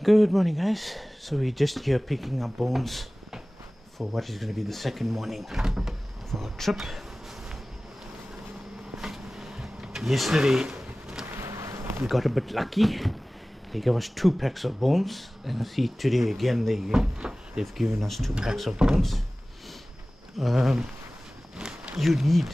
Good morning, guys. So we're just here picking up bones for what is going to be the second morning of our trip. Yesterday we got a bit lucky. They gave us two packs of bones, and I see today again they they've given us two packs of bones. Um, you need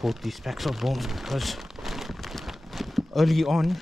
both these packs of bones because early on,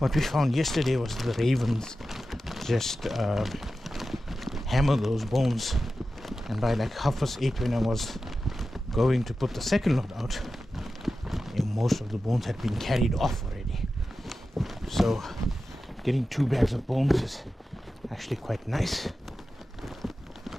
what we found yesterday was the ravens just uh, hammer those bones, and by like half past eight when I was going to put the second lot out, most of the bones had been carried off already. So getting two bags of bones is actually quite nice.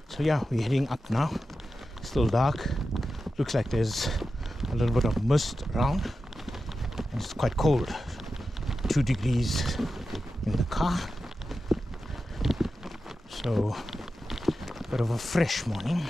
So yeah, we're heading up now. Still dark. Looks like there's a little bit of mist around. And it's quite cold. Two degrees in the car. So bit of a fresh morning.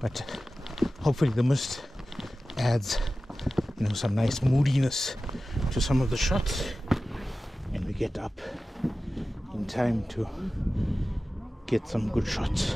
But hopefully the mist adds you know some nice moodiness to some of the shots. And we get up in time to get some good shots.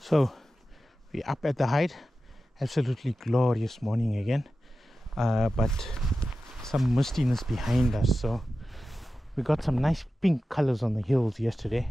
So we're up at the height absolutely glorious morning again. Uh, but some mistiness behind us so we got some nice pink colors on the hills yesterday.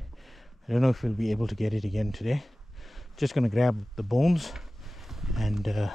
I don't know if we'll be able to get it again today. Just gonna grab the bones and uh,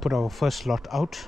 put our first lot out.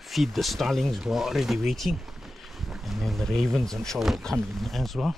Feed the starlings who are already waiting. And then the ravens I'm sure will come in as well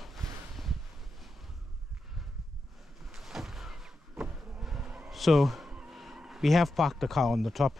so we have parked the car on the top.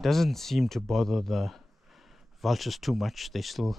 Doesn't seem to bother the vultures too much. They still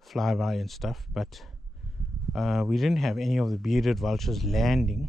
fly by and stuff but uh, we didn't have any of the bearded vultures landing.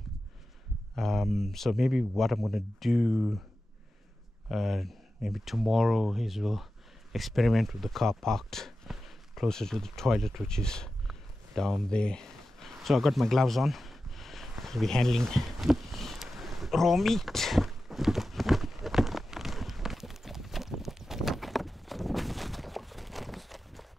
Um, so maybe what I'm gonna do uh, maybe tomorrow is we'll experiment with the car parked closer to the toilet which is down there. So I got my gloves on. We'll be handling raw meat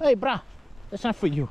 Hey, brah, that's not for you.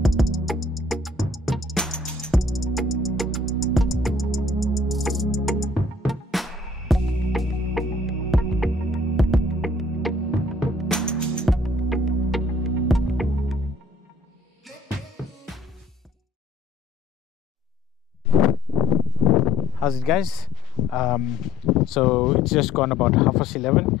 how's it guys? Um, so it's just gone about half past 11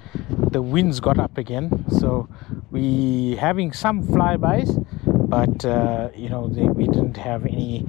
the winds got up again so we having some flybys but uh, you know they, we didn't have any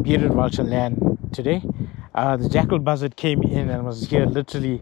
bearded vulture land today. Uh, the jackal buzzard came in and was here literally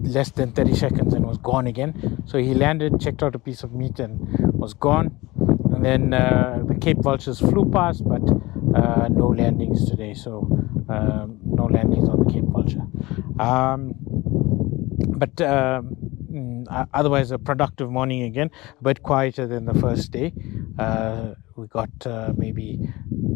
less than 30 seconds and was gone again. So he landed checked out a piece of meat and was gone. And then uh, the cape vultures flew past but uh, no landings today so um, no landings on the cape vulture. Um, but um, mm, otherwise a productive morning again a bit quieter than the first day. Uh, we got uh, maybe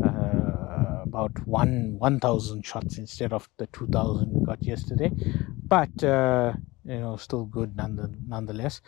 uh, about one 1000 shots instead of the 2000 we got yesterday. But uh, you know still good nonetheless.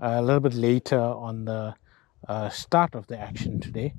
A little bit later on the uh, start of the action today.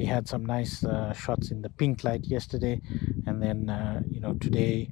We had some nice uh, shots in the pink light yesterday, and then uh, you know today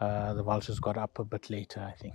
uh, the vultures got up a bit later, I think.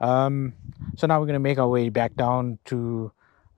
Um, so now we're going to make our way back down to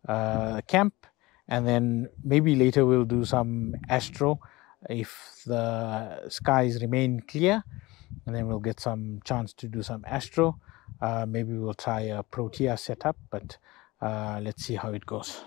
uh, camp, and then maybe later we'll do some astro if the skies remain clear, and then we'll get some chance to do some astro. Uh, maybe we'll try a protea setup, but let's see how it goes.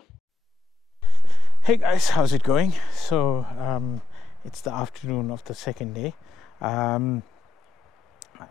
Hey guys, how's it going? So um, it's the afternoon of the second day. Um,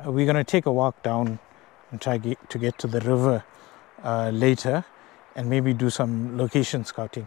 we're gonna take a walk down and try get, to get to the river uh, later and maybe do some location scouting.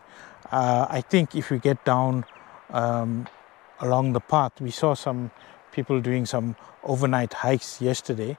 Uh, I think if we get down um, along the path, we saw some people doing some overnight hikes yesterday,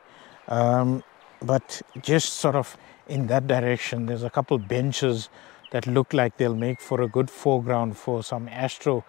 um, but just sort of in that direction, there's a couple benches that look like they'll make for a good foreground for some astro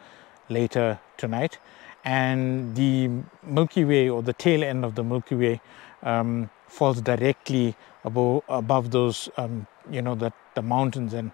later tonight. And the Milky Way or the tail end of the Milky Way um, falls directly above, above those, um, you know, the, the mountains and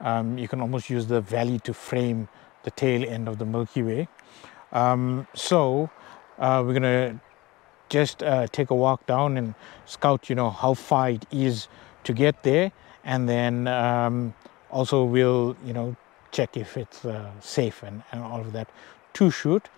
um, you can almost use the valley to frame the tail end of the Milky Way. Um, so uh, we're going to just uh, take a walk down and scout, you know, how far it is to get there and then um, also we'll you know check if it's uh, safe and, and all of that to shoot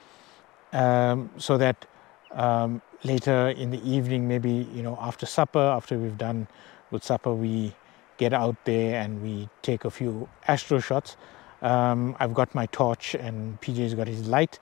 um, so that um, later in the evening maybe you know after supper after we've done with supper we get out there and we take a few astro shots. Um, I've got my torch and PJ's got his light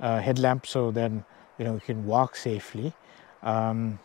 uh, headlamp so then you know we can walk safely. Um,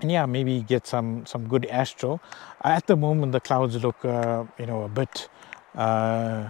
and yeah maybe get some some good astro. At the moment the clouds look uh, you know a bit uh,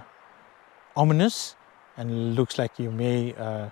ominous and looks like you may uh,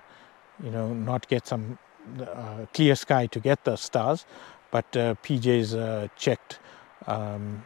you know not get some uh, clear sky to get the stars. But uh, PJ's uh, checked um,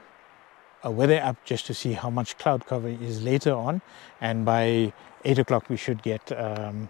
a weather app just to see how much cloud cover is later on. And by 8 o'clock we should get um,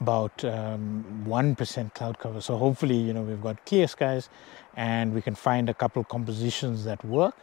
about um, 1% cloud cover. So hopefully, you know, we've got clear skies and we can find a couple compositions that work.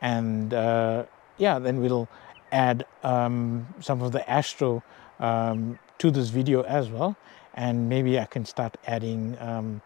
And uh, yeah, then we'll add um, some of the astro um, to this video as well. And maybe I can start adding um,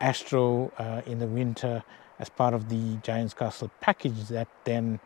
astro uh, in the winter as part of the Giant's Castle package that then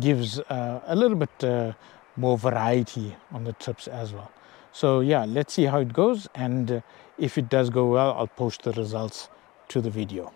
gives uh, a little bit uh, more variety on the trips as well. So yeah, let's see how it goes. And uh, if it does go well, I'll post the results to the video.